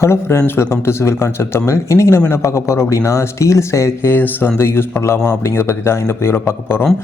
Hello friends welcome to civil concept Tamil இன்றைக்கி நம்ம என்ன பார்க்க போகிறோம் அப்படின்னா ஸ்டீல் ஸ்டேர் கேஸ் வந்து யூஸ் பண்ணலாமா அப்படிங்கிறத பற்றி தான் இந்த பதிவில் பார்க்க போகிறோம்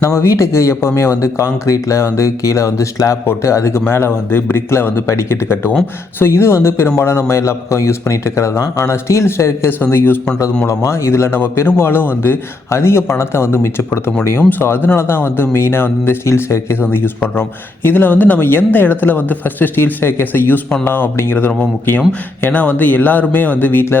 நம்ம வீட்டுக்கு எப்போவுமே வந்து காங்க்ரீட்டில் வந்து கீழே வந்து ஸ்லாப் போட்டு அதுக்கு மேலே வந்து பிரிக்கில் வந்து படிக்கட்டு கட்டுவோம். ஸோ இது வந்து பெரும்பாலும் நம்ம எல்லா பக்கம் யூஸ் பண்ணிட்டு இருக்கிறது தான் ஆனால் ஸ்டீல் ஸ்டேர்கேஸ் வந்து யூஸ் பண்ணுறது மூலமாக இதில் நம்ம பெரும்பாலும் வந்து அதிக பணத்தை வந்து மிச்சப்படுத்த முடியும். ஸோ அதனால தான் வந்து மெயினாக வந்து இந்த ஸ்டீல் ஸ்டேர்கேஸ் வந்து யூஸ் பண்ணுறோம் இதில் வந்து நம்ம எந்த இடத்துல வந்து ஃபஸ்ட்டு ஸ்டீல் ஸ்டேர்கேஸை யூஸ் பண்ணலாம் அப்படிங்கிறது ரொம்ப முக்கியம். ஏன்னா வந்து எல்லாருமே வந்து வீட்டில்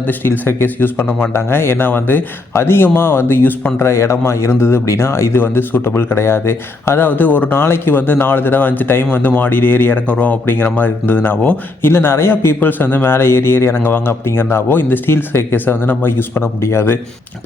வந்து ஸ்டீல் ஸ்டேர்கேஸ் யூஸ் பண்ண மாட்டாங்க. ஏன்னா வந்து அதிகமாக வந்து யூஸ் பண்ணுற இடமா இருந்தது அப்படின்னா இது வந்து சூட்டபுள் கிடையாது. அதாவது ஒரு நாளைக்கு வந்து நாலு தடவை அஞ்சு டைம் வந்து மாடியில் ஏறி இறங்குறோம் அப்படிங்கிற மாதிரி இருந்ததுனாவோ இல்லை நிறையா பீப்புள்ஸ் வந்து மேலே ஏறி ஏறி இறங்குவாங்க அப்படிங்கிறதாவோ இந்த ஸ்டீல் ஸ்டேர்கேஸை வந்து நம்ம யூஸ் பண்ண முடியாது.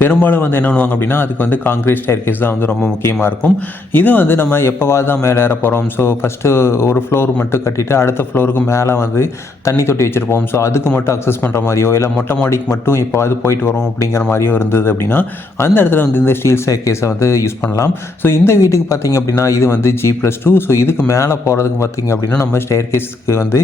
பெரும்பாலும் வந்து என்ன பண்ணுவாங்க அப்படின்னா அதுக்கு வந்து காங்கிரீட் ஸ்டேர்கேஸ் தான் வந்து ரொம்ப முக்கியமாக இருக்கும். இது வந்து நம்ம எப்போவாது தான் மேலே ஏற போகிறோம் ஸோ ஃபஸ்ட்டு ஒரு ஃப்ளோர் மட்டும் கட்டிட்டு அடுத்த ஃப்ளோருக்கு மேலே வந்து தண்ணி தொட்டி வச்சுருப்போம். ஸோ அதுக்கு மட்டும் அக்சஸ் பண்ணுற மாதிரியோ இல்லை மொட்டை மாடிக்கு மட்டும் எப்போவாது போயிட்டு வரோம் அப்படிங்கிற மாதிரியோ இருந்தது அப்படின்னா அந்த இடத்துல வந்து இந்த ஸ்டீல் ஸ்டேர்கேஸை வந்து யூஸ் பண்ணலாம். ஸோ ஸோ இந்த வீட்டுக்கு பார்த்தீங்க அப்படின்னா இது வந்து ஜி ப்ளஸ் டூ ஸோ இதுக்கு மேலே போகிறதுக்கு பார்த்தீங்க அப்படின்னா நம்ம ஸ்டேர் கேஸ்க்கு வந்து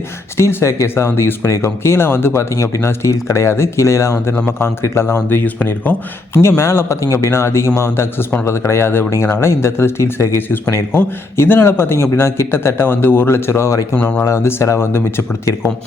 ஸ்டீல் ஸ்டேர் கேஸ் தான் வந்து யூஸ் பண்ணியிருக்கோம். கீழே வந்து பார்த்தீங்க அப்படின்னா ஸ்டீல் கிடையாது. கீழேலாம் வந்து நம்ம காங்கிரீட்டில் தான் வந்து யூஸ் பண்ணியிருக்கோம். இங்கே மேலே பார்த்தீங்க அப்படின்னா அதிகமாக வந்து அக்சஸ் பண்ணுறது கிடையாது அப்படிங்கிறனால இந்த இடத்துல ஸ்டீல் ஸ்டேர் கேஸ் யூஸ் பண்ணியிருக்கோம். இதனால் பார்த்தீங்க அப்படின்னா கிட்டத்தட்ட வந்து ஒரு லட்ச ரூபா வரைக்கும் நம்மளால் வந்து செலவு வந்து மிச்சப்படுத்தியிருக்கோம்.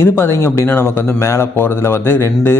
இது பார்த்தீங்க அப்படின்னா நமக்கு வந்து மேலே போகிறதுல வந்து ரெண்டு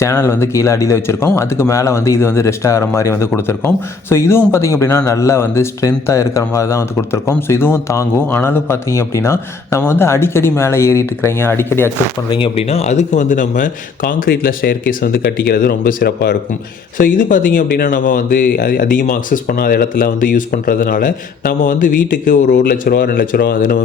சேனல் வந்து கீழே அடியில் வச்சுருக்கோம். அதுக்கு மேலே வந்து இது வந்து ரெஸ்ட் ஆகிற மாதிரி வந்து கொடுத்துருக்கோம். ஸோ இதுவும் பார்த்திங்க அப்படின்னா நல்லா வந்து ஸ்ட்ரென்த்தாக இருக்கிற மாதிரி தான் வந்து கொடுத்துருக்கோம். ஸோ இதுவும் தாங்கும். ஆனாலும் பார்த்தீங்க அப்படின்னா நம்ம வந்து அடிக்கடி மேலே ஏறிட்டு இருக்கிறீங்க அடிக்கடி அக்சஸ் பண்ணுறீங்க அப்படின்னா அதுக்கு வந்து நம்ம காங்கிரீட்டில் ஸ்டேர் கேஸ் வந்து கட்டிக்கிறது ரொம்ப சிறப்பாக இருக்கும். ஸோ இது பார்த்திங்க அப்படின்னா நம்ம வந்து அதிகமாக அக்சஸ் பண்ணாத இடத்துல வந்து யூஸ் பண்ணுறதுனால நம்ம வந்து வீட்டுக்கு ஒரு ஒரு லட்ச ரூபா ரெண்டு லட்ச ரூபா வந்து நம்ம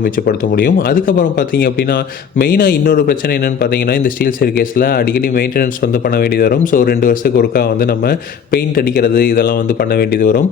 மிச்சப்படுத்த முடியும். அதுக்கப்புறம் பார்த்திங்க அப்படின்னா மெயினாக இன்னொரு இன்னொரு பிரச்சனை என்னென்னு பார்த்தீங்கன்னா இந்த ஸ்டீல் சேர் கேஸில் அடிக்கடி மெயின்டெனன்ஸ் வந்து பண்ண வேண்டியது வரும். ஸோ ரெண்டு வருஷத்துக்கு ஒருக்கா வந்து நம்ம பெயிண்ட் அடிக்கிறது இதெல்லாம் வந்து பண்ண வேண்டியது வரும்.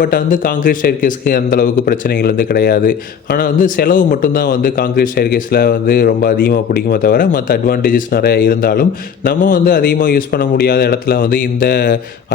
பட் வந்து காங்கிரீட் ஸ்டேர் கேஸ்க்கு அந்த அளவுக்கு பிரச்சனைகள் வந்து கிடையாது. ஆனால் வந்து செலவு மட்டும்தான் வந்து காங்கிரீட் ஸ்டேர் கேஸில் வந்து ரொம்ப அதிகமாக பிடிக்குமே தவிர மற்ற அட்வான்டேஜஸ் நிறைய இருந்தாலும் நம்ம வந்து அதிகமாக யூஸ் பண்ண முடியாத இடத்துல வந்து இந்த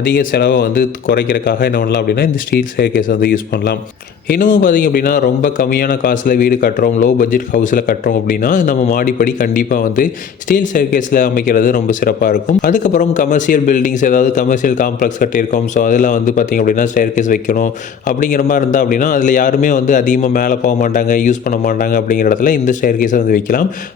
அதிக செலவை வந்து குறைக்கிறதுக்காக என்ன பண்ணலாம் அப்படின்னா இந்த ஸ்டீல் ஸ்டேர் கேஸ் வந்து யூஸ் பண்ணலாம். இன்னமும் பார்த்திங்க அப்படின்னா ரொம்ப கம்மியான காசில் வீடு கட்டுறோம் லோ பட்ஜெட் ஹவுஸில் கட்டுறோம் அப்படின்னா நம்ம மாடிப்படி கண்டிப்பாக வந்து ஸ்டீல் சர்க்கேஸில் அமைக்கிறது ரொம்ப சிறப்பாக இருக்கும். அதுக்கப்புறம் கமர்ஷியல் பில்டிங்ஸ் ஏதாவது கமர்ஷியல் காம்ப்ளெக்ஸ் கட்டியிருக்கோம். ஸோ அதில் வந்து பார்த்திங்க அப்படின்னா ஸ்டேர் வைக்கணும் அப்படிங்கிற மாதிரி இருந்தால் அப்படின்னா அதில் யாருமே வந்து அதிகமாக மேலே போக மாட்டாங்க யூஸ் பண்ண மாட்டாங்க அப்படிங்கிற இடத்துல இந்த ஸ்டேர் வந்து வைக்கலாம்.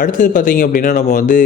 அடுத்தது பார்த்திங்க அப்படின்னா நம்ம வந்து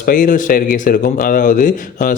ஸ்பைரல் ஸ்டேர்கேஸ் இருக்கும். அதாவது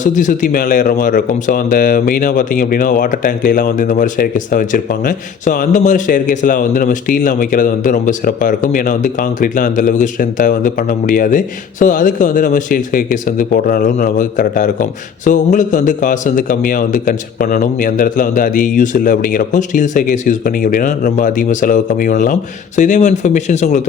சுற்றி சுற்றி மேலே ஏற மாதிரி இருக்கும். ஸோ அந்த மெயினாக பார்த்திங்க அப்படின்னா வாட்டர் டேங்க்லாம் வந்து இந்த மாதிரி ஸ்டேர்கேஸ் தான் வச்சுருப்பாங்க. ஸோ அந்த அந்த மாதிரி ஸ்டேர் கேஸ்லாம் வந்து நம்ம ஸ்டீலில் அமைக்கிறது வந்து ரொம்ப சிறப்பாக இருக்கும். ஏன்னா வந்து காங்க்ரீட்லாம் அந்தளவுக்கு ஸ்ட்ரென்த்தாக வந்து பண்ண முடியாது. ஸோ அதுக்கு வந்து நம்ம ஸ்டீல் ஸ்டேர் கேஸ் வந்து போடுறாலும் நமக்கு கரெக்டாக இருக்கும். ஸோ உங்களுக்கு வந்து காசு வந்து கம்மியாக வந்து கன்சல்ட் பண்ணணும். எந்த இடத்துல வந்து அதிக யூஸ் இல்லை அப்படிங்கிறப்போ ஸ்டீல் ஸ்டேர் கேஸ் யூஸ் பண்ணிங்க அப்படின்னா ரொம்ப அதிகமாக செலவு கம்மி பண்ணலாம். ஸோ இதே மாதிரி இன்ஃபர்மேஷன்ஸ் உங்களுக்கு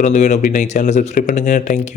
தொடர்ந்து வேணும் அப்படின்னா சேனலை சப்ஸ்கிரைப் பண்ணுங்கள் தேங்க்யூ